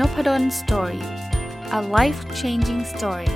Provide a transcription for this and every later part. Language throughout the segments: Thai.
นพด ล Story a life changing story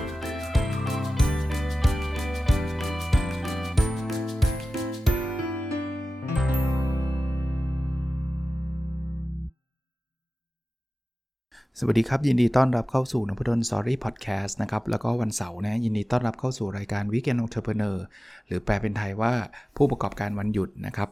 สวัสดีครับ ยินดีต้อนรับเข้าสู่นพดล Story Podcast นะครับ แล้วก็วันเสาร์นะยินดีต้อนรับเข้าสู่รายการ Weekend Entrepreneur หรือแปลเป็นไทยว่าผู้ประกอบการวันหยุดนะครับ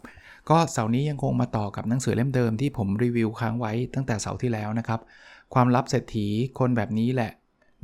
ก็เสาร์นี้ยังคงมาต่อกับหนังสือเล่มเดิมที่ผมรีวิวค้างไว้ตั้งแต่เสาร์ที่แล้วนะครับ ความลับเศรษฐีคนแบบนี้แหละ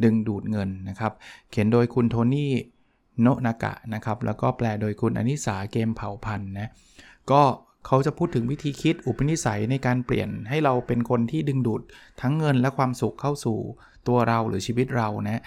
ดึงดูดเงินนะครับ เขียนโดยคุณโทนี่โนนากะนะครับ แล้วก็แปลโดยคุณอนิสาเกมเผ่าพันธ์นะก็เขาจะพูดถึงวิธีคิดอุปนิสัยในการเปลี่ยนให้เราเป็นคนที่ดึงดูดทั้งเงินและความสุขเข้าสู่ตัวเราหรือชีวิตเรานะ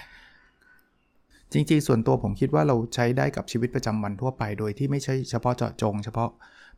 จริงๆ ส่วนตัวผมคิดว่าเราใช้ได้กับชีวิตประจำวันทั่วไป โดยที่ไม่ใช่เฉพาะเจาะจง เฉพาะ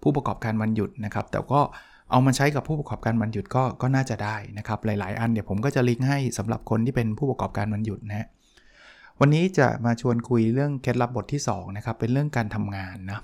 ผู้ประกอบการวันหยุดนะครับ แต่ก็ เอามาใช้กับผู้ประกอบการวันหยุดก็ก็น่าจะได้นะครับ หลาย ๆ อันเดี๋ยวผมก็จะลิงก์ให้สำหรับคนที่เป็นผู้ประกอบการวันหยุดนะวันนี้จะมาชวนคุยเรื่องเคล็ดลับบทที่2นะครับเป็นเรื่องการทำงานนะ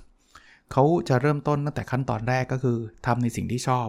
เขาจะเริ่มต้นตั้งแต่ขั้นตอนแรกก็คือทำในสิ่งที่ชอบ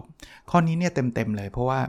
ข้อนี้เนี่ยเต็มๆเลยเพราะว่า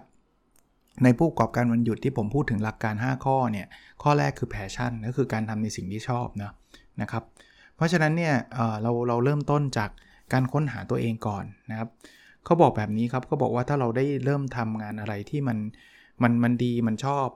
ในผู้ประกอบการวันหยุดที่ผมพูดถึงหลักการ 5 ข้อเนี่ยข้อแรกคือ passion ก็คือการทำในสิ่งที่ชอบนะนะครับ เพราะฉะนั้นเนี่ยเราเราเริ่มต้นจากการค้นหาตัวเองก่อนนะครับ เขาบอกแบบนี้ครับเขาบอกว่าถ้าเราได้เริ่มทำงานอะไรที่มันมันมันดีมันชอบ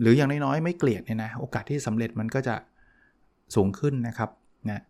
หรืออย่างน้อยๆไม่เกลียดเนี่ยนะโอกาสที่สำเร็จมันก็จะสูงขึ้นนะครับนะ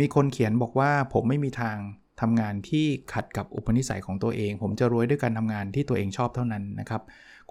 มีคนเขียนบอกว่าผมไม่มีทางทำงานที่ขัดกับอุปนิสัยของตัวเอง ผมจะรวยด้วยการทำงานที่ตัวเองชอบเท่านั้นนะครับ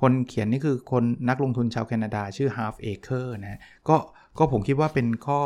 คนเขียนนี่คือคนนักลงทุนชาวแคนาดาชื่อ Half Acre นะก็ก็ผมคิดว่าเป็นข้อ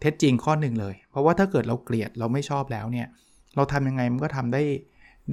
เท็จจริงข้อหนึ่งเลย เพราะว่าถ้าเกิดเราเกลียดเราไม่ชอบแล้วเนี่ย เราทำยังไงมันก็ทำได้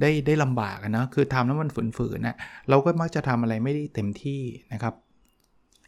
ได้ได้ลำบากนะคือทำแล้วมันฝืนๆนะเราก็มักจะทำอะไรไม่ได้เต็มที่นะครับ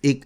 อีก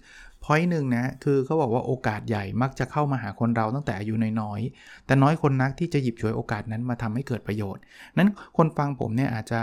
พอยต์หนึ่งนะคือเขาบอกว่าโอกาสใหญ่มักจะเข้ามาหาคนเราตั้งแต่อายุน้อยๆ แต่น้อยคนนักที่จะหยิบฉวยโอกาสนั้นมาทำให้เกิดประโยชน์ นั้นคนฟังผมเนี่ยอาจจะ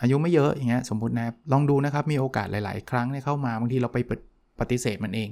อายุไม่เยอะอย่างเงี้ยสมมตินะลองดูนะครับมีโอกาสหลาย ๆ ครั้งเนี่ยเข้ามาบางทีเราไปปฏิเสธมันเอง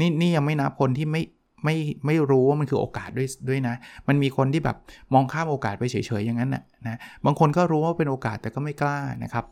นี่นี่ยังไม่นับคนที่ไม่ ไม่ไม่รู้ว่ามันคือโอกาสด้วยด้วยนะ มันมีคนที่แบบมองข้ามโอกาสไปเฉยๆอย่างนั้นนะนะบางคนก็รู้ว่าเป็นโอกาสแต่ก็ไม่กล้านะครับ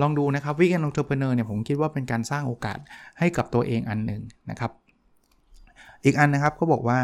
ลองดูนะครับวิกแอนองเทอร์เพเนอร์เนี่ยผมคิดว่าเป็นการสร้างโอกาสให้กับตัวเองอันหนึ่งนะครับอีกอันนะครับเขาบอกว่า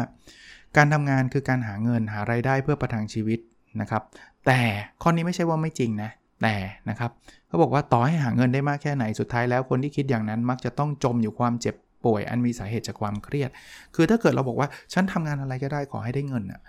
การทำงานคือการหาเงินหาไรายได้เพื่อประทังชีวิตนะครับ แต่ข้อนี้ไม่ใช่ว่าไม่จริงนะแต่นะครับเขาบอกว่าต่อให้หาเงินได้มากแค่ไหนสุดท้ายแล้วคนที่คิดอย่างนั้นมักจะต้องจมอยู่ความเจ็บ ป่วย อันมีสาเหตุจากความเครียด คือถ้าเกิดเราบอกว่าฉันทำงานอะไรก็ได้ขอให้ได้เงินอะ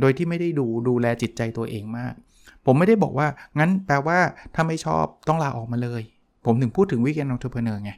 โดยที่ไม่ได้ดูดูแลจิตใจตัวเองมาก ผมไม่ได้บอกว่างั้นแปลว่าถ้าไม่ชอบต้องลาออกมาเลย ผมถึงพูดถึง Weekend Entrepreneur ไง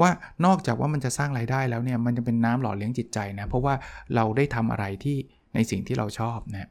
ว่านอกจากว่ามันจะสร้างไรายได้แล้วเนี่ยมันจะเป็นน้ำหล่อเลี้ยงจิตใจนะ เพราะว่าเราได้ทำอะไรที่ในสิ่งที่เราชอบนะ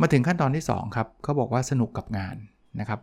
มาถึงขั้นตอนที่ 2 ครับเขาบอกว่าสนุกกับงานนะครับ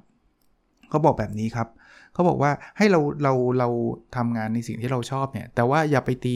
เขาบอกแบบนี้ครับเขาบอกว่าให้เราเราเราทำงานในสิ่งที่เราชอบเนี่ยแต่ว่าอย่าไปตี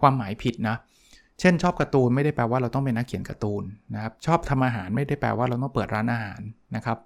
ความหมายผิดนะเช่นชอบการ์ตูนไม่ได้แปลว่าเราต้องเป็นนักเขียนการ์ตูนนะครับชอบทำอาหารไม่ได้แปลว่าเราต้องเปิดร้านอาหารนะครับ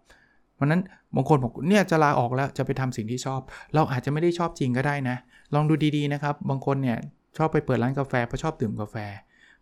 เพราะนั้นบางคนบอกเนี่ยจะลาออกแล้วจะไปทำสิ่งที่ชอบ เราอาจจะไม่ได้ชอบจริงก็ได้นะ ลองดูดีๆนะครับ บางคนเนี่ยชอบไปเปิดร้านกาแฟเพราะชอบดื่มกาแฟ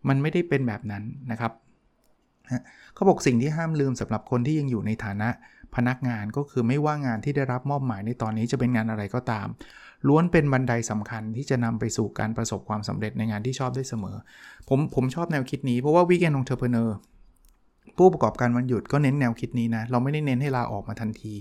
มันไม่ได้เป็นแบบนั้นนะครับเขาบอกสิ่งที่ห้ามลืมสำหรับคนที่ยังอยู่ในฐานะ พนักงานก็คือไม่ว่างานที่ได้รับมอบหมายในตอนนี้จะเป็นงานอะไรก็ตาม ล้วนเป็นบันไดสำคัญที่จะนำไปสู่การประสบความสำเร็จในงานที่ชอบได้เสมอ ผมผมชอบแนวคิดนี้เพราะว่า Weekend Entrepreneur ผู้ประกอบการวันหยุดก็เน้นแนวคิดนี้นะ เราไม่ได้เน้นให้ลาออกมาทันที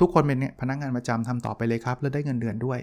ทุกคนเป็นเนี่ยพนักงานประจำทำต่อไปเลยครับ แล้วได้เงินเดือนด้วย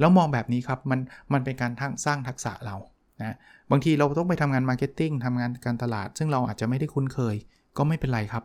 แล้วมองแบบนี้ครับมันมันเป็นการสร้างทักษะเรานะบางทีเราต้องไปทำงาน marketing ทำงานการตลาด ซึ่งเราอาจจะไม่ได้คุ้นเคย ก็ไม่เป็นไรครับ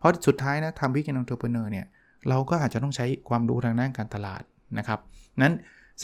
เพราะสุดท้ายนะทำ Weekend Entrepreneur เนี่ยเราก็อาจจะต้องใช้ความรู้ทางด้านการตลาดนะครับนั้น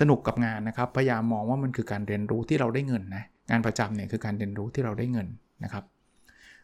สนุกกับงานนะครับพยายามมองว่ามันคือการเรียนรู้ที่เราได้เงินนะงานประจำเนี่ยคือการเรียนรู้ที่เราได้เงินนะครับ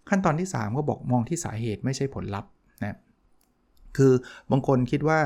ขั้นตอนที่ 3 ก็บอกมองที่สาเหตุไม่ใช่ผลลัพธ์นะคือบางคนคิดว่า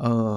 เออ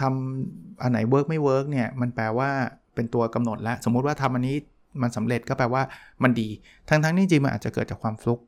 ทำอันไหน work ไม่ work เนี่ยมันแปลว่าเป็นตัวกำหนดแล้ว สมมุติว่าทำอันนี้มันสำเร็จก็แปลว่ามันดี ทั้งๆที่จริงมันอาจจะเกิดจากความฟลุก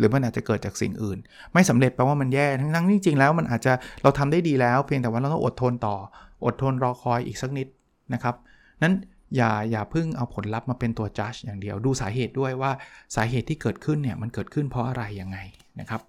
หรือมันอาจจะเกิดจากสิ่งอื่น ไม่สำเร็จแปลว่ามันแย่ทั้งๆที่จริงแล้วมันอาจจะเราทำได้ดีแล้ว เพียงแต่ว่าเราต้องอดทนต่อ อดทนรอคอยอีกสักนิดนะครับนั้นอย่าอย่าพึ่งเอาผลลัพธ์มาเป็นตัววัดอย่างเดียวดูสาเหตุด้วยว่าสาเหตุที่เกิดขึ้นเนี่ยมันเกิดขึ้นเพราะอะไรยังไงนะครับ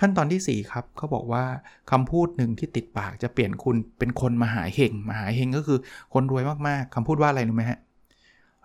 ขั้นตอนที่ 4 ครับเขาบอกว่าคำพูดหนึ่งที่ติดปากจะเปลี่ยนคุณเป็นคนมหาเฮงมหาเฮงก็คือคนรวยมากๆคำพูดว่าอะไรรู้ไหมฮะ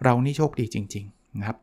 เรานี่โชคดีจริง ๆ นะครับ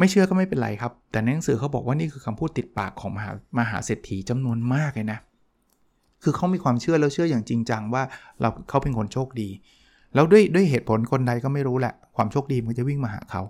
ไม่เชื่อก็ไม่เป็นไรครับ แต่ในหนังสือเขาบอกว่านี่คือคำพูดติดปากของมหามหาเศรษฐีจำนวนมากเลยนะ คือเขามีความเชื่อแล้วเชื่ออย่างจริงจังว่าเราเขาเป็นคนโชคดี แล้วด้วยด้วยเหตุผลคนใดก็ไม่รู้แหละ ความโชคดีมันจะวิ่งมาหาเขา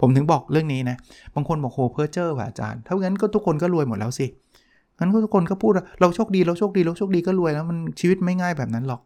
ผมถึงบอกเรื่องนี้นะ บางคนบอกโหเพอเจ้อว่ะอาจารย์ถ้างั้นก็ทุกคนก็รวยหมดแล้วสิ งั้นก็ทุกคนก็พูดเราโชคดีเราโชคดีเราโชคดีก็รวยแล้วมันชีวิตไม่ง่ายแบบนั้นหรอก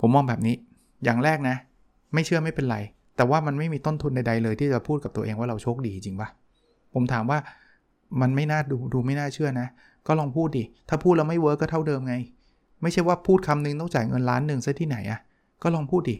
ผมมองแบบนี้ อย่างแรกนะ ไม่เชื่อไม่เป็นไร แต่ว่ามันไม่มีต้นทุนใดๆเลยที่จะพูดกับตัวเองว่าเราโชคดีจริงปะผมถามว่ามันไม่น่าดูดูไม่น่าเชื่อนะ ก็ลองพูดดิ ถ้าพูดแล้วไม่เวิร์กก็เท่าเดิมไง ไม่ใช่ว่าพูดคำนึงต้องจ่ายเงินล้านหนึ่งซะที่ไหนอะก็ลองพูดดิ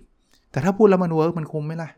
แต่ถ้าพูดแล้วมัน work มันคุ้มไหมล่ะ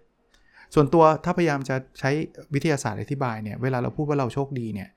ส่วนตัวถ้าพยายามจะใช้วิทยาศาสตร์อธิบายเนี่ย เวลาเราพูดว่าเราโชคดีเนี่ย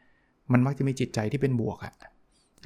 มันมักจะมีจิตใจที่เป็นบวกอะ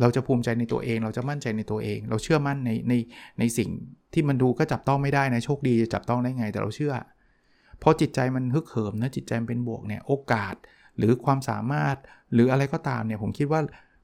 เราจะภูมิใจในตัวเอง เราจะมั่นใจในตัวเอง เราเชื่อมั่นในในในสิ่งที่มันดูก็จับต้องไม่ได้นะ โชคดีจะจับต้องได้ไง แต่เราเชื่อ พอจิตใจมันฮึกเหิมนะจิตใจมันเป็นบวกเนี่ยโอกาส หรือความสามารถหรืออะไรก็ตามเนี่ยผมคิดว่า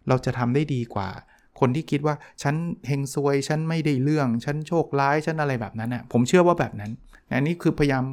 เราจะทำได้ดีกว่า คนที่คิดว่าฉันเฮงซวยฉันไม่ได้เรื่องฉันโชคร้ายฉันอะไรแบบนั้นอะผมเชื่อว่าแบบนั้นอันนี้คือพยายาม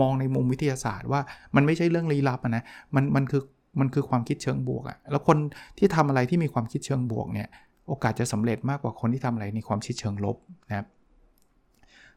มองในมุมวิทยาศาสตร์ว่ามันไม่ใช่เรื่องลี้ลับนะมันมันคือมันคือความคิดเชิงบวกอะแล้วคนที่ทำอะไรที่มีความคิดเชิงบวกเนี่ยโอกาสจะสำเร็จมากกว่าคนที่ทำอะไรในความคิดเชิงลบนะครับ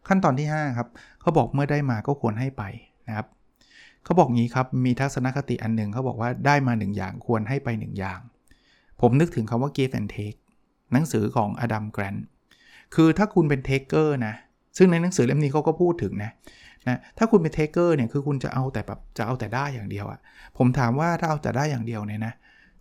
ขั้นตอนที่ 5 ครับเขาบอกเมื่อได้มาก็ควรให้ไป นะครับเขาบอกงี้ครับมีทัศนคติอันหนึ่งเขาบอกว่าได้มา 1 อย่างควรให้ไป 1 อย่าง ผมนึกถึงคำว่า give and take หนังสือของ Adam Grant คือถ้าคุณเป็น taker นะซึ่งในหนังสือเล่มนี้เขาก็พูดถึงนะนะถ้าคุณเป็น taker เนี่ยคือคุณจะเอาแต่แบบจะเอาแต่ได้อย่างเดียวอะผมถามว่าถ้าเอาแต่ได้อย่างเดียวเนี่ยนะ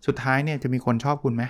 สุดท้ายเนี่ยจะมีคนชอบคุณไหม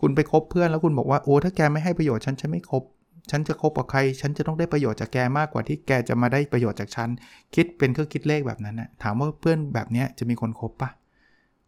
คุณไปคบเพื่อนแล้วคุณบอกว่าโอ้ถ้าแกไม่ให้ประโยชน์ฉันฉันไม่คบ ฉันจะคบกับใคร ฉันจะต้องได้ประโยชน์จากแกมากกว่าที่แกจะมาได้ประโยชน์จากฉัน คิดเป็นเครื่องคิดเลขแบบนั้นนะถามว่าเพื่อนแบบนี้จะมีคนคบปะ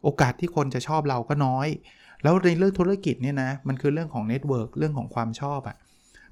โอกาสที่คนจะชอบเราก็น้อย แล้วในเรื่องธุรกิจเนี่ยนะ มันคือเรื่องของ network เรื่องของความชอบอะ่ะ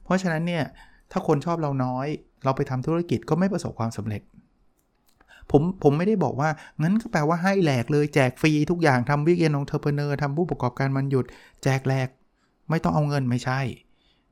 เพราะฉะนั้นเนี่ย ถ้าคนชอบเราน้อย เราไปทำธุรกิจก็ไม่ประสบความสำเร็จ ผมผมไม่ได้บอกว่า งั้นก็แปลว่าให้แหลกเลยแจกฟรีทุกอย่างทำ Weekend Entrepreneur ทำผู้ประกอบการวันหยุด แจกแหลก ไม่ต้องเอาเงินไม่ใช่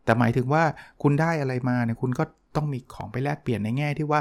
แต่หมายถึงว่าคุณได้อะไรมาเนี่ยคุณก็ต้องมีของไปแลกเปลี่ยนในแง่ที่ว่า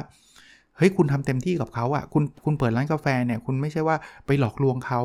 เฮ้ยคุณทำเต็มที่กับเขาอะ่ะคุณคุณเปิดร้านกาแฟเนี่ยคุณไม่ใช่ว่าไปหลอกลวงเขา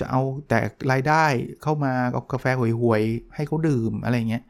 จะเอาแต่รายได้เข้ามาเอากาแฟห่วยๆให้เขาดื่มอะไรเงี้ย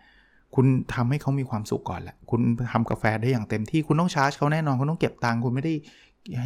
คุณทำให้เขามีความสุขก่อนแหละคุณทำกาแฟได้อย่างเต็มที่คุณต้องชาร์จเขาแน่นอนคุณต้องเก็บตังค์คุณไม่ได้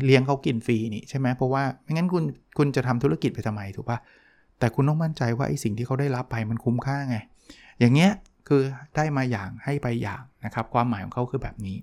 เลี้ยงเขากินฟรีนี่ใช่ไหมเพราะว่าไม่งั้นคุณคุณจะทำธุรกิจไปทำไมถูกปะแต่คุณต้องมั่นใจว่าไอ้สิ่งที่เขาได้รับไปมันคุ้มค่าไง อย่างเงี้ย คือได้มาอย่างให้ไปอย่างนะครับ ความหมายของเขาคือแบบนี้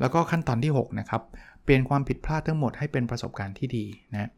แล้วก็ขั้นตอนที่ 6 นะครับ เปลี่ยนความผิดพลาดทั้งหมดให้เป็นประสบการณ์ที่ดีนะ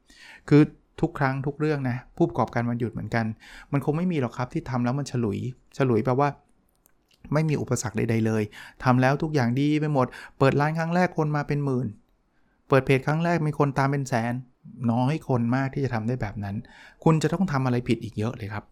คือทุกครั้งทุกเรื่องนะผู้ประกอบการวันหยุดเหมือนกัน มันคงไม่มีหรอกครับที่ทำแล้วมันฉลุย ฉลุยแปลว่า ไม่มีอุปสรรคใดๆเลยทำแล้วทุกอย่างดีไปหมด เปิดร้านครั้งแรกคนมาเป็นหมื่น เปิดเพจครั้งแรกมีคนตามเป็นแสน น้อยคนมากที่จะทำได้แบบนั้น คุณจะต้องทำอะไรผิดอีกเยอะเลยครับ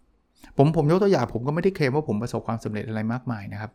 ผมผมยกตัวอย่างผมก็ไม่ได้เคลมว่าผมประสบความสำเร็จอะไรมากมายนะครับ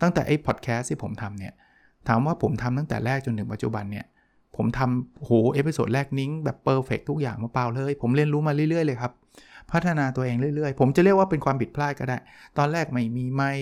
ตั้งแต่ไอ้พอดแคสต์ที่ผมทำเนี่ยถามว่าผมทำตั้งแต่แรกจนถึงปัจจุบันเนี่ยผมทำโห episode แรกนี่แบบ perfect ทุกอย่างมาเปล่าเลย ผมเรียนรู้มาเรื่อยๆเลยครับ พัฒนาตัวเองเรื่อยๆ ผมจะเรียกว่าเป็นความผิดพลาดก็ได้ ตอนแรกไม่มีไม่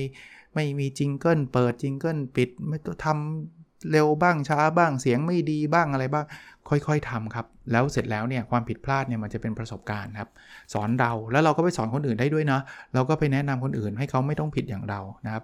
ไม่มี jingle เปิด jingle ปิดไม่ต้องทำ เร็วบ้างช้าบ้างเสียงไม่ดีบ้างอะไรบ้าง ค่อยๆทำครับ แล้วเสร็จแล้วเนี่ยความผิดพลาดเนี่ยมันจะเป็นประสบการณ์ครับ สอนเราแล้วเราก็ไปสอนคนอื่นได้ด้วยนะเราก็ไปแนะนำคนอื่นให้เขาไม่ต้องผิดอย่างเรานะครับ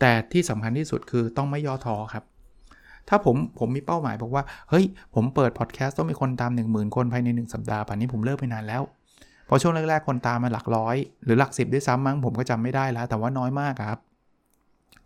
แต่ที่สำคัญที่สุดคือต้องไม่ย่อท้อครับ ถ้าผมผมมีเป้าหมายบอกว่าเฮ้ยผมเปิดพอดแคสต์ต้องมีคนตาม 1 0,000 คนภายใน 1 สัปดาห์ป่านนี้ผมเลิกไปนานแล้วพอช่วงแรกๆคนตามมาหลักร้อย หรือหลักสิบด้วยซ้ำมั้งผมก็จำไม่ได้แล้ว แต่ว่าน้อยมากครับ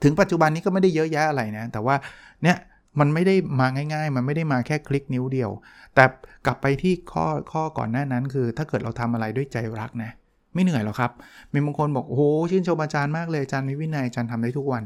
ถึงปัจจุบันนี้ก็ไม่ได้เยอะแยะอะไรนะ แต่ว่าเนี่ยมันไม่ได้มาง่าย ๆ มันไม่ได้มาแค่คลิกนิ้วเดียว แต่กลับไปที่ข้อข้อก่อนหน้านั้น คือ ถ้าเกิดเราทำอะไรด้วยใจรักนะ ไม่เหนื่อยหรอกครับ มีบางคนบอกโอ้โหชื่นชมอาจารย์มากเลยอาจารย์มีวินัยอาจารย์ทำได้ทุกวัน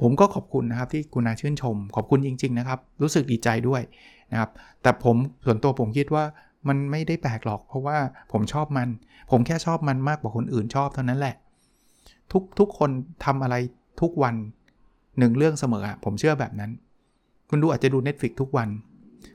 ผมก็ขอบคุณนะครับที่คุณอาชื่นชม ขอบคุณจริง ๆ นะครับ รู้สึกดีใจด้วยนะครับ แต่ผมส่วนตัวผมคิดว่ามันไม่ได้แปลกหรอก เพราะว่าผมชอบมัน ผมแค่ชอบมันมากกว่าคนอื่นชอบเท่านั้นแหละ ทุกทุกคนทำอะไร ทุกวันหนึ่งเรื่องเสมออะผมเชื่อแบบนั้น คุณดูอาจจะดู Netflix ทุกวัน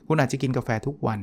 คุณอาจจะกินกาแฟทุกวัน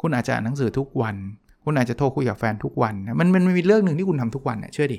คุณอาจจะอ่านหนังสือทุกวัน คุณอาจจะโทรคุยกับแฟนทุกวันนะมันมันมีเรื่องหนึ่งที่คุณทำทุกวันนะเชื่อดิ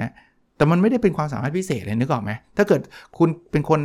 นะแต่มันไม่ได้เป็นความสามารถพิเศษเลยนึกออกไหมถ้าเกิดคุณเป็นคน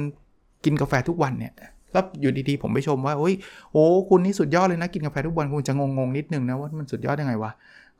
กินกาแฟทุกวันเนี่ยแล้วอยู่ดีๆ ผมไปชมว่าโอ้ยโอ้คุณนี่สุดยอดเลยนะกินกาแฟทุกวันคุณจะงงๆนิดนึงนะว่ามันสุดยอดยังไงวะ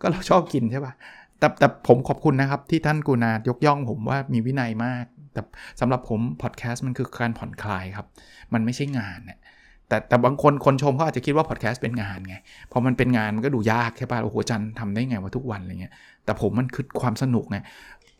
ก็เราชอบกินใช่ป่ะแต่แต่ผมขอบคุณนะครับที่ท่านกูนายกย่องผมว่ามีวินัยมาก แต่สำหรับผมพอดแคสต์มันคือการผ่อนคลายครับ มันไม่ใช่งานเนี่ยแต่แต่บางคนคนชมเขาอาจจะคิดว่าพอดแคสต์เป็นงานไง พอมันเป็นงานมันก็ดูยากใช่ป่ะโอ้โหจันทำได้ไงว่าทุกวันอะไรเงี้ย แต่ผมมันคือความสนุกไง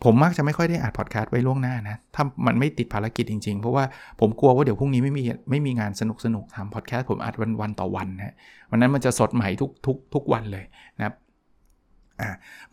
ผมมักจะไม่ค่อยได้อัดพอดแคสต์ไว้ล่วงหน้านะ ถ้ามันไม่ติดภารกิจจริงๆ เพราะว่าผมกลัวว่าเดี๋ยวพรุ่งนี้ไม่มีไม่มีงานสนุกสนุกทำพอดแคสต์ผมอัดวันวันต่อวันนะวันนั้นมันจะสดใหม่ทุกทุกทุกวันเลยนะครับ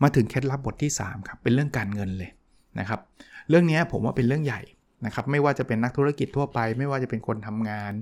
มาถึงเคล็ดลับบทที่ 3 ครับ เป็นเรื่องการเงินเลย นะครับเรื่องนี้ผมว่าเป็นเรื่องใหญ่นะครับไม่ว่าจะเป็นนักธุรกิจทั่วไป ไม่ว่าจะเป็นคนทำงาน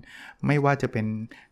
ไม่ว่าจะเป็น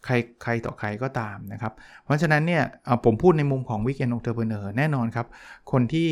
ใครใครต่อใครก็ตามนะครับ เพราะฉะนั้นเนี่ยผมพูดในมุมของ Weekend Entrepreneur แน่นอนครับ คนที่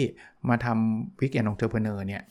มาทำ Weekend Entrepreneur เนี่ย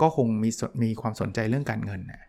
ก็คงมีมีความสนใจเรื่องการเงินนะ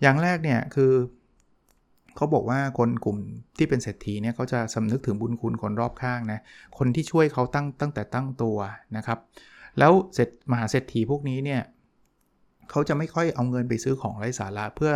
อย่างแรกเนี่ยคือเขาบอกว่าคนกลุ่มที่เป็นเศรษฐีเนี่ยเขาจะสำนึกถึงบุญคุณคนรอบข้างนะคนที่ช่วยเขาตั้งตั้งแต่ตั้งตัวนะครับ แล้วเสร็จมหาเศรษฐีพวกนี้เนี่ยเขาจะไม่ค่อยเอาเงินไปซื้อของไร้สาระเพื่อ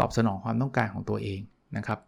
ตอบสนองความต้องการของตัวเองนะครับ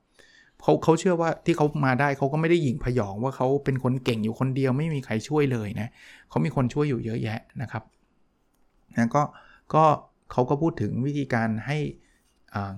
เขาเขาเชื่อว่าที่เขามาได้เขาก็ไม่ได้หยิ่งพยองว่าเขาเป็นคนเก่งอยู่คนเดียวไม่มีใครช่วยเลยนะเขามีคนช่วยอยู่เยอะแยะนะครับนะก็ก็เขาก็พูดถึงวิธีการให้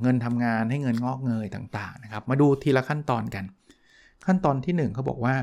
เงินทำงานให้เงินงอกเงยต่างๆนะครับ มาดูทีละขั้นตอนกัน ขั้นตอนที่ 1เขาบอกว่า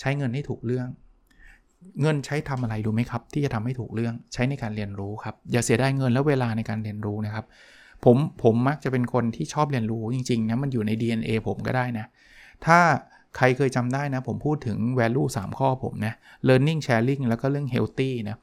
ใช้เงินให้ถูกเรื่อง เงินใช้ทำอะไรดูไหมครับ ที่จะทำให้ถูกเรื่องใช้ในการเรียนรู้ครับ อย่าเสียดายเงินและเวลาในการเรียนรู้นะครับ ผมผมมักจะเป็นคนที่ชอบเรียนรู้จริงๆนะมันอยู่ใน DNA ผมก็ได้นะ ถ้าใครเคยจำได้นะ ผมพูดถึง value 3 ข้อผมนะ learning sharing แล้วก็เรื่อง healthy นะ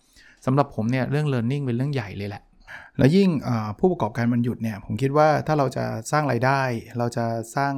สำหรับผมเนี่ยเรื่อง learning เป็นเรื่องใหญ่เลยแหละ แล้วยิ่งผู้ประกอบการมันหยุดเนี่ยผมคิดว่าถ้าเราจะสร้างไรายได้ เราจะสร้าง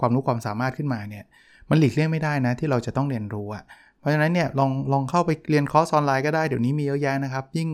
ความรู้ความสามารถขึ้นมาเนี่ยมันหลีกเลี่ยงไม่ได้นะที่เราจะต้องเรียนรู้อะ เพราะฉะนั้นเนี่ยลองลองเข้าไปเรียนคอร์สออนไลน์ก็ได้เดี๋ยวนี้มีเยอะแยะนะครับ ยิ่ง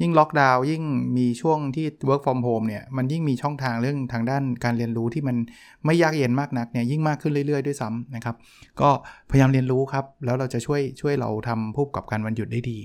ยิ่งล็อกดาวน์ยิ่งมีช่วงที่ work from home เนี่ยมันยิ่งมีช่องทางเรื่องทางด้านการเรียนรู้ที่มันไม่ยากเย็นมากนักเนี่ยยิ่งมากขึ้นเรื่อยๆด้วยซ้ำนะครับ ก็พยายามเรียนรู้ครับ แล้วเราจะช่วยช่วยเราทำผู้ประกอบการวันหยุดได้ดี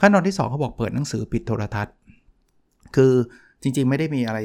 ขั้นตอนที่ 2เขาบอกเปิดหนังสือปิดโทรทัศน์ คือจริงๆไม่ได้มีอะไร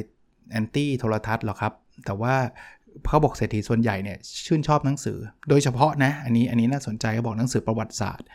แอนตี้โทรทัศน์หรอกครับ แต่ว่า เขาบอกเศรษฐีส่วนใหญ่เนี่ยชื่นชอบหนังสือ โดยเฉพาะนะอันนี้อันนี้น่าสนใจเขาบอกหนังสือประวัติศาสตร์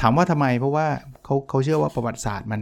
ถามว่าทำไมเพราะว่าเขาเขาเชื่อว่าประวัติศาสตร์มัน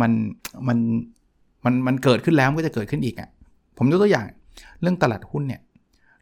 มันมันมันมันเกิดขึ้นแล้วมันก็จะเกิดขึ้นอีกอะ่ะผมยกตัวอย่างเรื่องตลาดหุ้นเนี่ย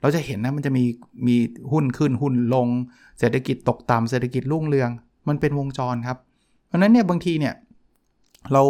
เราจะเห็นนะมันจะมีมีหุ้นขึ้นหุ้นลง เศรษฐกิจตกต่ำเศรษฐกิจรุ่งเรือง มันเป็นวงจรครับ เพราะนั้นเนี่ยบางทีเนี่ยเรา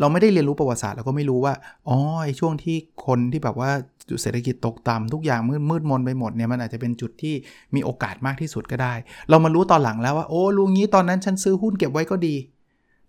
เราไม่ได้เรียนรู้ประวัติศาสตร์เราก็ไม่รู้ว่าอ๋อไอช่วงที่คนที่แบบว่า จุดเศรษฐกิจตกต่ำทุกอย่างมืดมืดมนไปหมดเนี่ยมันอาจจะเป็นจุดที่มีโอกาสมากที่สุดก็ได้ เรามารู้ตอนหลังแล้วว่าโอ้ลุงนี้ตอนนั้นฉันซื้อหุ้นเก็บไว้ก็ดี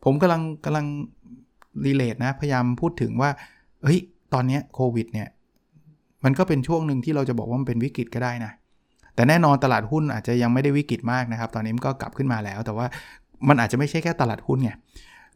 ผมกำลังกำลังรีเลทนะพยายามพูดถึงว่าเฮ้ยตอนนี้โควิดเนี่ยมันก็เป็นช่วงหนึ่งที่เราจะบอกว่ามันเป็นวิกฤตก็ได้นะแต่แน่นอนตลาดหุ้นอาจจะยังไม่ได้วิกฤตมากนะครับ ตอนนี้มันก็กลับขึ้นมาแล้ว แต่ว่ามันอาจจะไม่ใช่แค่ตลาดหุ้นไง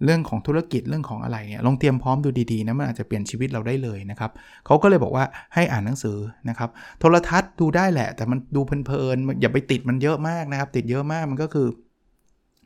เรื่องของธุรกิจเรื่องของอะไรเนี่ยลองเตรียมพร้อมดูดีๆนะมันอาจจะเปลี่ยนชีวิตเราได้เลยนะครับเขาก็เลยบอกว่าให้อ่านหนังสือนะครับโทรทัศน์ดูได้แหละ แต่มันดูเพลินๆอย่าไปติดมันเยอะมากนะครับ ติดเยอะมากมันก็คือ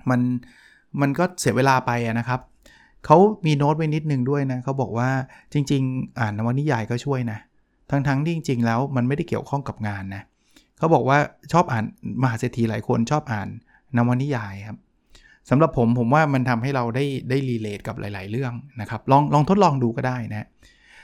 มันมันก็เสียเวลาไปนะครับเขามีโน้ตไว้นิดนึงด้วยนะเขาบอกว่าจริง ๆ อ่านนวนิยายก็ช่วยนะทั้งๆที่จริง ๆ แล้วมันไม่ได้เกี่ยวข้องกับงานนะเขาบอกว่าชอบอ่านมหาเศรษฐีหลายคนชอบอ่านนวนิยายครับ สำหรับผมผมว่ามันทำให้เราได้ได้รีเลทกับหลาย ๆ เรื่องนะครับลองลองทดลองดูก็ได้นะ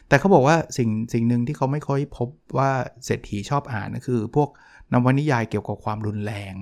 แต่เขาบอกว่าสิ่งสิ่งหนึ่งที่เขาไม่ค่อยพบว่าเศรษฐีชอบอ่านก็คือ พวกนวนิยายเกี่ยวกับความรุนแรง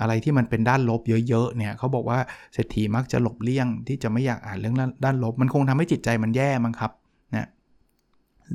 อะไรที่มันเป็นด้านลบเยอะ ๆ เนี่ยเขาบอกว่าเศรษฐีมักจะหลบเลี่ยง ที่จะไม่อยากอ่านเรื่องด้านลบ มันคงทำให้จิตใจมันแย่มั้งครับนะ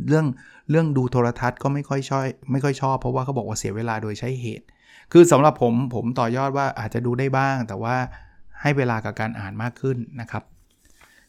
เรื่องเรื่องดูโทรทัศน์ก็ไม่ค่อยชอบไม่ค่อยชอบ เพราะว่าเขาบอกว่าเสียเวลาโดยใช้เหตุ คือสำหรับผมผมต่อยอดว่าอาจจะดูได้บ้างแต่ว่า ให้เวลากับการอ่านมากขึ้นนะครับ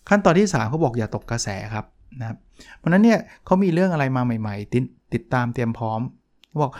ขั้นตอนที่ 3เขาบอกอย่าตกกระแสครับนะครับเพราะนั้นเนี่ยเขามีเรื่องอะไรมาใหม่ ๆ ติดติดตามเตรียมพร้อมเขาบอก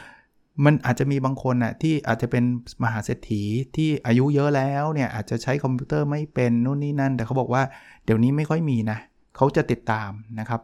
มันอาจจะมีบางคนน่ะที่อาจจะเป็นมหาเศรษฐีที่อายุเยอะแล้วเนี่ยอาจจะใช้คอมพิวเตอร์ไม่เป็นนู่นนี่นั่น แต่เขาบอกว่าเดี๋ยวนี้ไม่ค่อยมีนะเขาจะติดตามนะครับ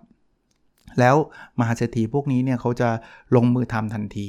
แล้วมหาเศรษฐีพวกนี้เนี่ยเขาจะลงมือทำทันที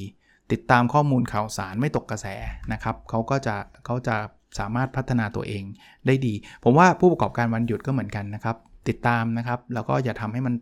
ติดตามข้อมูลข่าวสารไม่ตกกระแสนะครับเขาก็จะเขาจะ สามารถพัฒนาตัวเองได้ดี ผมว่าผู้ประกอบการวันหยุดก็เหมือนกันนะครับ ติดตามนะครับ แล้วก็อย่าทำให้มัน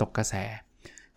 ตกกระแส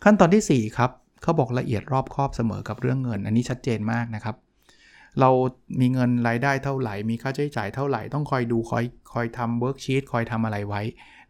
ขั้นตอนที่ 4 ครับเขาบอกละเอียดรอบคอบเสมอกับเรื่องเงิน อันนี้ชัดเจนมากนะครับ เรามีเงินรายได้เท่าไหร่ มีค่าใช้จ่ายเท่าไหร่ ต้องคอยดูคอยคอยทำ worksheet คอยทำอะไรไว้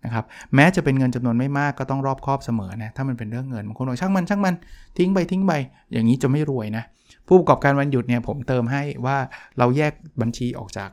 นะครับ แม้จะเป็นเงินจำนวนไม่มากก็ต้องรอบคอบเสมอนะ ถ้ามันเป็นเรื่องเงินบางคนบอกช่างมันช่างมันทิ้งไปทิ้งไป อย่างนี้จะไม่รวยนะ ผู้ประกอบการวันหยุดเนี่ยผมเติมให้ว่าเราแยกบัญชีออกจาก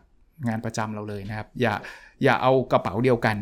งานประจำเราเลยนะครับ อย่าอย่าเอากระเป๋าเดียวกัน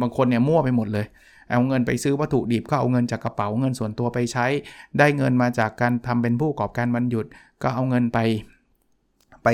บางคนเนี่ยมั่วไปหมดเลย เอาเงินไปซื้อวัตถุดิบก็เอาเงินจากกระเป๋าเงินส่วนตัวไปใช้ ได้เงินมาจากการทำเป็นผู้ประกอบการวันหยุด ก็เอาเงินไปไป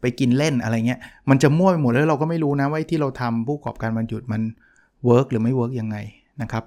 ไปกินเล่นอะไรเงี้ยมันจะมั่วไปหมดแล้วเราก็ไม่รู้นะว่าที่เราทำผู้ประกอบการวันหยุดมัน work หรือไม่ work ยังไงนะครับ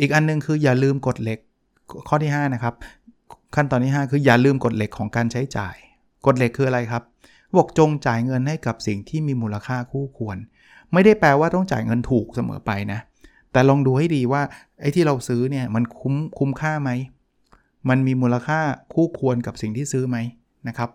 อีกอันนึงคืออย่าลืมกฎเหล็กข้อที่ 5 นะครับ ขั้นตอนที่ 5 คืออย่าลืมกฎเหล็กของการใช้จ่าย กฎเหล็กคืออะไรครับบอกจงจ่ายเงินให้กับสิ่งที่มีมูลค่าคู่ควร ไม่ได้แปลว่าต้องจ่ายเงินถูกเสมอไปนะ แต่ลองดูให้ดีว่าไอ้ที่เราซื้อเนี่ยมันคุ้มคุ้มค่าไหม มันมีมูลค่าคู่ควรกับสิ่งที่ซื้อไหมนะครับ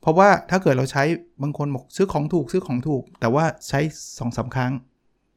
เพราะว่าถ้าเกิดเราใช้บางคนบอกซื้อของถูกซื้อของถูก แต่ว่าใช้2อสาครั้ง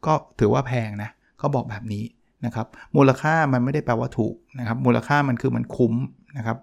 ก็ถือว่าแพงนะเขาบอกแบบนี้นะครับ มูลค่ามันไม่ได้แปลว่าถูกนะครับ มูลค่ามันคือมันคุ้ม นะครับ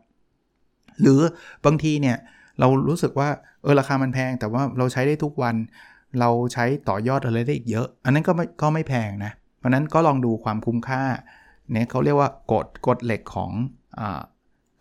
หรือบางทีเนี่ยเรารู้สึกว่าเออราคามันแพง แต่ว่าเราใช้ได้ทุกวัน เราใช้ต่อยอดอะไรได้อีกเยอะ อันนั้นก็ไม่ก็ไม่แพงนะ เพราะนั้นก็ลองดูความคุ้มค่าเนี่ยเขาเรียกว่ากฎกฎเหล็กของอ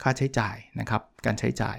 ค่าใช้จ่ายนะครับ การใช้จ่าย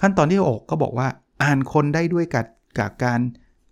ขั้นตอนที่ 6 ก็บอกว่าอ่านคนได้ด้วยกับกับการ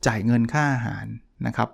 จ่ายเงินค่าอาหารนะครับ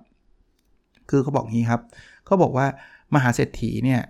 คือเขาบอกงี้ครับเขาบอกว่ามหาเศรษฐีเนี่ย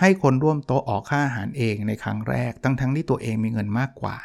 ให้คนร่วมโต๊ะออกค่าอาหารเองในครั้งแรกตั้งทั้งที่ตัวเองมีเงินมากกว่า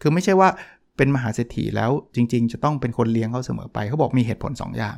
คือไม่ใช่ว่าเป็นมหาเศรษฐีแล้วจริง ๆ จะต้องเป็นคนเลี้ยงเขาเสมอไป เขาบอกมีเหตุผล 2 อย่าง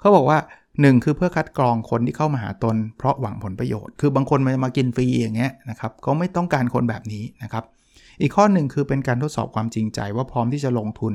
เขาบอกว่า 1 คือเพื่อคัดกรองคนที่เข้ามาหาตน เพราะหวังผลประโยชน์ คือบางคนมามากินฟรีอย่างเงี้ยนะครับเขาไม่ต้องการคนแบบนี้นะครับ อีกข้อหนึ่งคือเป็นการทดสอบความจริงใจว่าพร้อมที่จะลงทุน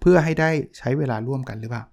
เพื่อให้ได้ใช้เวลาร่วมกันหรือเปล่า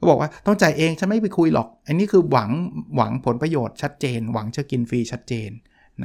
ก็บอกว่าต้องจ่ายเองฉันไม่ไปคุยหรอก อันนี้คือหวังหวังผลประโยชน์ชัดเจน หวังจะกินฟรีชัดเจน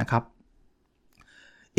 นะครับ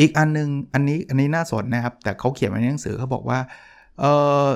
อีกอันนึงอันนี้อันนี้น่าสนนะครับ แต่เขาเขียนไว้ในหนังสือเขาบอกว่าเอ่อ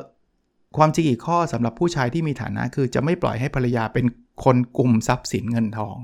ความจริงอีกข้อสำหรับผู้ชายที่มีฐานะ คือจะไม่ปล่อยให้ภรรยาเป็นคนกลุ่มทรัพย์สินเงินทอง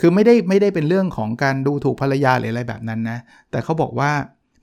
คือไม่ได้ไม่ได้เป็นเรื่องของการดูถูกภรรยาหรืออะไรแบบนั้นนะ แต่เขาบอกว่า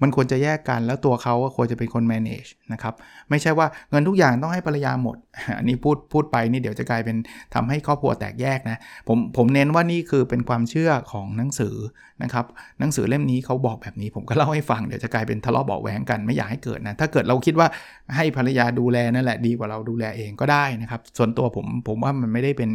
มันควรจะแยกกันแล้วตัวเขาควรจะเป็นคน manage นะครับ ไม่ใช่ว่าเงินทุกอย่างต้องให้ภรรยาหมด อันนี้พูดพูดไปนี่เดี๋ยวจะกลายเป็นทำให้ครอบครัวแตกแยกนะ ผมผมเน้นว่านี่คือเป็นความเชื่อของหนังสือนะครับ หนังสือเล่มนี้เขาบอกแบบนี้ผมก็เล่าให้ฟังเดี๋ยวจะกลายเป็นทะเลาะเบาแหวงกันไม่อยากให้เกิดนะ ถ้าเกิดเราคิดว่าให้ภรรยาดูแลนั่นแหละดีกว่าเราดูแลเองก็ได้นะครับ ส่วนตัวผมผมว่ามันไม่ได้เป็น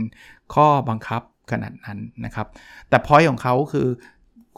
ข้อบังคับขนาดนั้นนะครับ แต่พอยของเขาคือ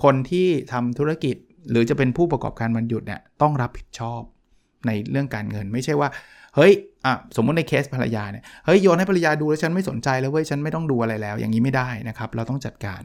คนที่ทำธุรกิจ หรือจะเป็นผู้ประกอบการวันหยุดเนี่ยต้องรับผิดชอบในเรื่องการเงิน ไม่ใช่ว่า เฮ้ยอะสมมติในเคสภรรยาเนี่ยเฮ้ยโยนให้ภรรยาดูแล้วฉันไม่สนใจแล้วเว้ยฉันไม่ต้องดูอะไรแล้ว อย่างนี้ไม่ได้นะครับ เราต้องจัดการ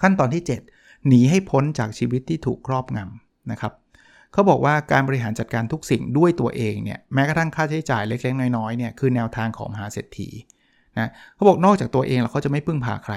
ขั้นตอนที่ 7 หนีให้พ้นจากชีวิตที่ถูกครอบงำนะครับเขาบอกว่าการบริหารจัดการทุกสิ่งด้วยตัวเองเนี่ยแม้กระทั่งค่าใช้จ่ายเล็กๆน้อยๆเนี่ยคือแนวทางของมหาเศรษฐีนะเขาบอกนอกจากตัวเองแล้วเขาจะไม่พึ่งพาใคร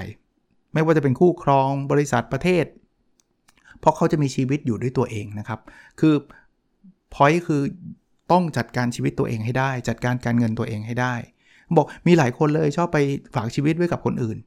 ไม่ว่าจะเป็นคู่ครองบริษัทประเทศ เพราะเขาจะมีชีวิตอยู่ด้วยตัวเองนะครับ คือพอยคือต้องจัดการชีวิตตัวเองให้ได้ จัดการการเงินตัวเองให้ได้ บอกมีหลายคนเลยชอบไปฝากชีวิตไว้กับคนอื่น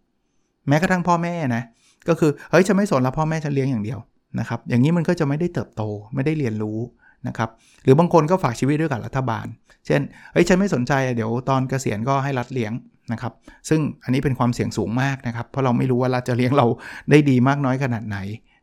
แม้กระทั่งพ่อแม่นะก็คือเฮ้ยฉันไม่สนแล้วพ่อแม่ฉันเลี้ยงอย่างเดียวนะครับ อย่างนี้มันก็จะไม่ได้เติบโตไม่ได้เรียนรู้นะครับหรือบางคนก็ฝากชีวิตด้วยกับรัฐบาล เช่นเฮ้ยฉันไม่สนใจเดี๋ยวตอนเกษียณก็ให้รัฐเลี้ยงนะครับ ซึ่งอันนี้เป็นความเสี่ยงสูงมากนะครับ เพราะเราไม่รู้ว่ารัฐจะเลี้ยงเราได้ดีมากน้อยขนาดไหน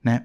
นะ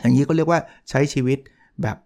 อย่างนี้ก็เรียกว่าใช้ชีวิตแบบ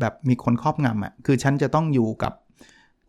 แบบมีคนครอบงำอะคือฉันจะต้องอยู่กับ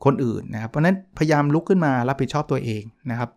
คนอื่นนะครับ เพราะนั้นพยายามลุกขึ้นมารับผิดชอบตัวเองนะครับ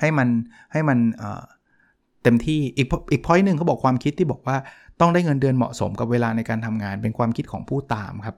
ให้มันให้มันเต็มที่อีกอีกพอยต์หนึ่งเขาบอกความคิดที่บอกว่าต้องได้เงินเดือนเหมาะสมกับเวลาในการทำงานเป็นความคิดของผู้ตามครับ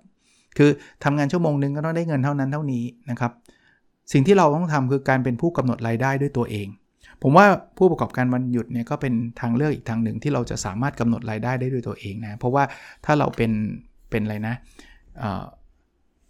คือทำงานชั่วโมงนึงก็ต้องได้เงินเท่านั้นเท่านี้นะครับ สิ่งที่เราต้องทำคือการเป็นผู้กำหนดรายได้ด้วยตัวเอง ผมว่าผู้ประกอบการวันหยุดเนี่ยก็เป็นทางเลือกอีกทางหนึ่งที่เราจะสามารถกำหนดรายได้ได้ด้วยตัวเองนะ เพราะว่าถ้าเราเป็นเป็นอะไรนะเ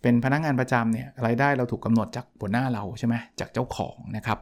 เป็นพนักงานประจำเนี่ยรายได้เราถูกกาหนดจากหัวหน้าเราใช่ไหมจากเจ้าของนะครับ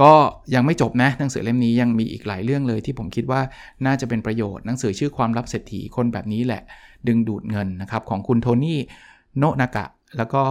ก็ยังไม่จบนะหนังสือเล่มนี้ยังมีอีกหลายเรื่องเลยที่ผมคิดว่าน่าจะเป็นประโยชน์หนังสือชื่อความลับเศรษฐีคนแบบนี้แหละ ดึงดูดเงินนะครับของคุณโทนี่โนนากะ แล้วก็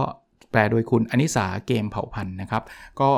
แปลโดยคุณอนิสาเกมเผ่าพันธ์นะครับ ก็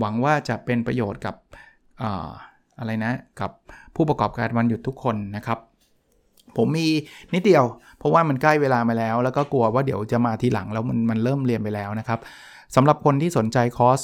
หวังว่าจะเป็นประโยชน์กับอะไรนะ กับผู้ประกอบการวันหยุดทุกคนนะครับ ผมมีนิดเดียว เพราะว่ามันใกล้เวลามาแล้ว แล้วก็กลัวว่าเดี๋ยวจะมาทีหลังแล้วมันมันเริ่มเรียนไปแล้วนะครับสำหรับคนที่สนใจคอร์ส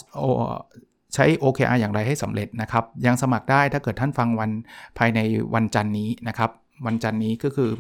ใช้ OKR อย่างไรให้สำเร็จนะครับ ยังสมัครได้ถ้าเกิดท่านฟังวันภายในวันจันนี้นะครับ วันจันนี้ก็คือ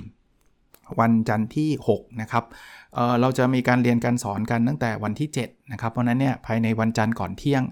วันจันทร์ที่ 6 นะครับเเราจะมีการเรียนการสอนกันตั้งแต่วันที่ 7 นะครับ เพราะนั้นเนี่ยภายในวันจันทร์ก่อนเที่ยง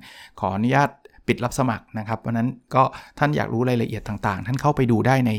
ขออนุญาตปิดรับสมัครนะครับ เพราะนั้นก็ท่านอยากรู้รายละเอียดต่างๆ ท่านเข้าไปดูได้ใน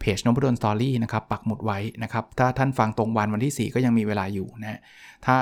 เพจนพดลสตอรี่นะครับ ปักหมุดไว้นะครับ ถ้าท่านฟังตรงวันวันที่ 4 ก็ยังมีเวลาอยู่นะ ถ้า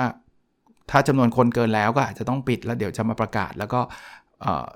ถ้าจำนวนคนเกินแล้วก็อาจจะต้องปิดแล้วเดี๋ยวจะมาประกาศ แล้วก็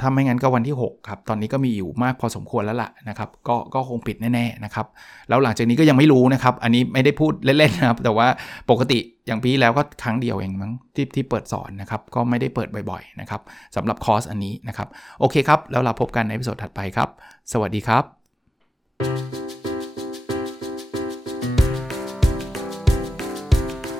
ถ้าไม่งั้นก็วันที่ 6 ครับ ตอนนี้ก็มีอยู่มากพอสมควรแล้วล่ะนะครับ ก็ก็คงปิดแน่ๆนะครับ แล้วหลังจากนี้ก็ยังไม่รู้นะครับ อันนี้ไม่ได้พูดเล่นๆนะครับ แต่ว่าปกติอย่างปีแล้วก็ครั้งเดียวเองมั้งที่ที่เปิดสอนนะครับ ก็ไม่ได้เปิดบ่อยๆนะครับสำหรับคอร์สอันนี้นะครับ โอเคครับ แล้วเราพบกันในวิดีโอถัดไปครับ สวัสดีครับ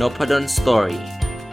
n o p a d o n Story